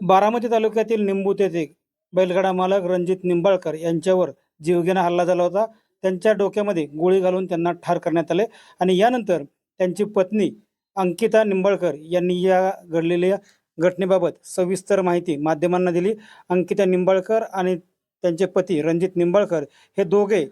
बारामती तालुक्यातील निंबूत येथे बैलगाडा मालक रणजित निंबाळकर यांच्यावर जीवघेणा हल्ला झाला होता. त्यांच्या डोक्यामध्ये गोळी घालून त्यांना ठार करण्यात आले आणि यानंतर त्यांची पत्नी अंकिता निंबाळकर यांनी या घडलेल्या घटनेबाबत सविस्तर माहिती माध्यमांना दिली. अंकिता निंबाळकर आणि त्यांचे पती रणजित निंबाळकर हे दोघे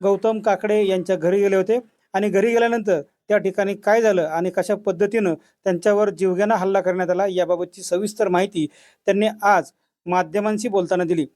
गौतम काकडे यांच्या घरी गेले होते आणि घरी गेल्यानंतर त्या ठिकाणी काय झालं आणि कशा पद्धतीनं त्यांच्यावर जीवघेणा हल्ला करण्यात आला याबाबतची सविस्तर माहिती त्यांनी आज माध्यमांशी बोलताना दिली.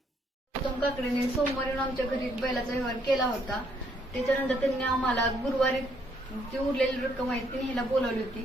गौतम काकडेने सोमवारी आमच्या घरी बैलाचा व्यवहार केला होता. त्याच्यानंतर त्यांनी आम्हाला गुरुवारी जी उरलेली रक्कम आहे ती न्यायला बोलावली होती.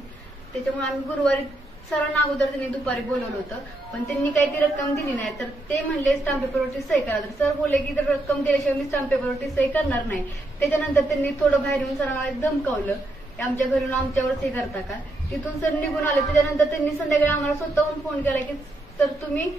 त्याच्यामुळे आम्ही गुरुवारी सरांना अगोदर त्यांनी दुपारी बोलवलं होतं. पण त्यांनी काही ती रक्कम दिली नाही. तर ते म्हणले स्टॅम्प पेपरवरती सही करा. तर सर बोलले की तर रक्कम दिल्याशिवाय मी स्टॅम्प पेपरवरती सही करणार नाही. त्याच्यानंतर त्यांनी थोडं बाहेर येऊन सरांना धमकावलं. आमच्या घरून आमच्यावर हे करता का? तिथून सर निघून आले. त्याच्यानंतर त्यांनी संध्याकाळी आम्हाला स्वतःहून फोन केला की सर तुम्ही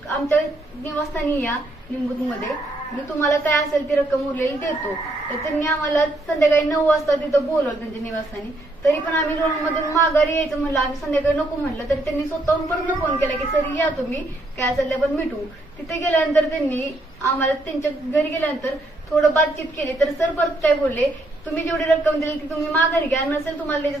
आमच्या निवासस्थानी या निंबूत मध्ये मी म्हणजे तुम्हाला काय असेल ती रक्कम उरलेली देतो. तर त्यांनी आम्हाला संध्याकाळी नऊ वाजता तिथं बोलवलं त्यांच्या निवासस्थानी. तरी पण आम्ही मधून माघारी यायचं म्हणलं. आम्ही संध्याकाळी नको म्हणलं. तर त्यांनी स्वतःहून पण फोन केला की सर या तुम्ही. काय असेल ते आपण मिटवू. तिथे गेल्यानंतर त्यांनी आम्हाला त्यांच्या घरी गेल्यानंतर थोडं बातचीत केली तर सर परत काय बोलले तुम्ही जेवढी रक्कम दिली ती तुम्ही माघारी घ्या नसेल तुम्हाला द्यायची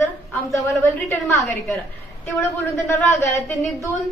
तर आमचा अवेलेबल रिटर्न माघारी करा. तेवढं बोलून त्यांना राग आला त्यांनी दोन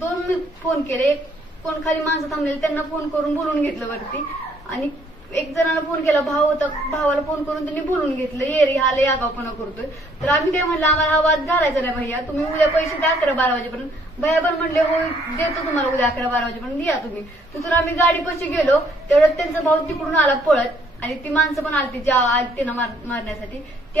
दोन फोन केले. एक कोण खाली माणसं थांबलेली त्यांना फोन करून बोलून घेतलं वरती. आणि एक जणांना फोन केला भाव होता भावाला फोन करून त्यांनी बोलून घेतलं ये रे हा लय आगावपणा करतोय. तर आम्ही काय म्हणलं आम्हाला हा वाद घालायचा नाही भैया तुम्ही उद्या पैसे द्या अकरा बारा वाजेपर्यंत. भैया पण म्हणले हो देतो तुम्हाला उद्या अकरा बारा वाजेपर्यंत द्या तुम्ही. तिथून आम्ही गाडी पशी गेलो तेवढ्यात त्यांचा भाऊ तिकडून आला पळत आणि ती माणसं पण आली ज्या आली ना मारण्यासाठी. ती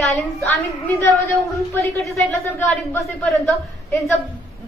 आली आम्ही मी दरवाजा उघडून पलीकडच्या साईडला सर गाडीत बसेपर्यंत त्यांचा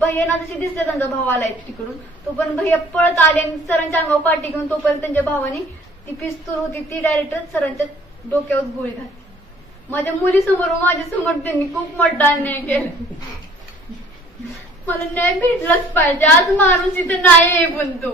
भैया जशी दिसते त्यांचा भाव आलाय तिकडून. तो पण भैया पळत आले आणि सरांच्या अंगावर पाठी घेऊन तोपर्यंत त्यांच्या भावाने ती पिस्तूल होती ती डायरेक्ट सरांच्या डोक्यावर गोळी घातली माझ्या मुलीसमोर माझ्यासमोर त्यांनी खूप मोठा अन्याय केला. मला न्याय भेटलाच पाहिजे. आज माणूस इथे नाही आहे पण तो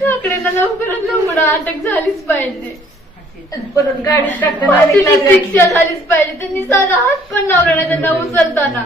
काकड्याला लवकरात लवकर अटक झालीच पाहिजे. परत गाडीत फाशीची शिक्षा झालीच पाहिजे. त्यांनी साधा हात पण लावला नाही त्यांना उचलताना.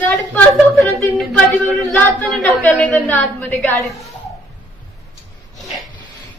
गाडीत पास होताना त्यांनी पाठीवरून लाचाने ढकलले त्यांना आतमध्ये गाडीत.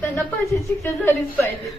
त्यांना फाशी शिक्षा झालीच पाहिजे.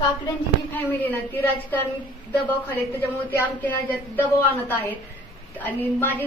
काकड्यांची जी फॅमिली ना ती राजकारणी दबाव खाली त्याच्यामुळे ते आमच्या राज्यात दबाव आणत आहेत. आणि माझी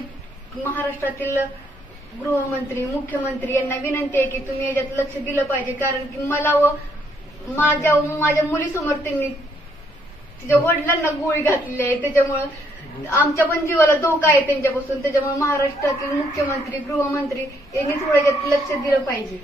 महाराष्ट्रातील गृहमंत्री मुख्यमंत्री यांना विनंती आहे की तुम्ही याच्यात लक्ष दिलं पाहिजे. कारण की मला व माझ्या माझ्या मुलीसमोर त्यांनी तिच्या वडिलांना गोळी घातलेली आहे. त्याच्यामुळं आमच्या पण जीवाला धोका आहे त्यांच्यापासून. त्याच्यामुळे महाराष्ट्रातील मुख्यमंत्री गृहमंत्री यांनी थोडं लक्ष दिलं पाहिजे.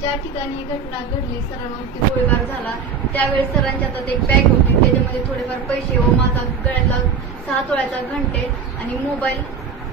ज्या ठिकाणी ही घटना घडली सरांवरती गोळीबार झाला त्यावेळेस सरांच्या हातात एक बॅग होती. त्याच्यामध्ये थोडेफार पैसे व माझा गळ्यातला सहा तोळ्याचा घंटे आणि मोबाईल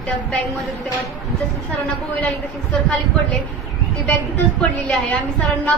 त्या बॅगमध्ये तेव्हा जशी सरांना गोळी लागली तशी सर खाली पडले. ती बॅग तिथंच पडलेली आहे. आम्ही सरांना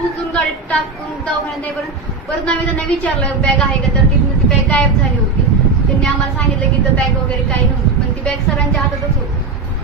उचलून गाडीत टाकून दवाखान्यात नेईपर्यंत परत आम्ही त्यांना विचारलं बॅग आहे का? तर तिथून ती बॅग गायब झाली होती. त्यांनी आम्हाला सांगितलं की तर बॅग वगैरे काही नव्हती पण ती बॅग सरांच्या हातातच होती.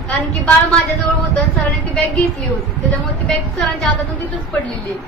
कारण की बाळ माझ्याजवळ होतं सरांनी ती बॅग घेतली होती. त्याच्यामुळे ती बॅग सरांच्या हातातून तिथंच पडलेली आहे.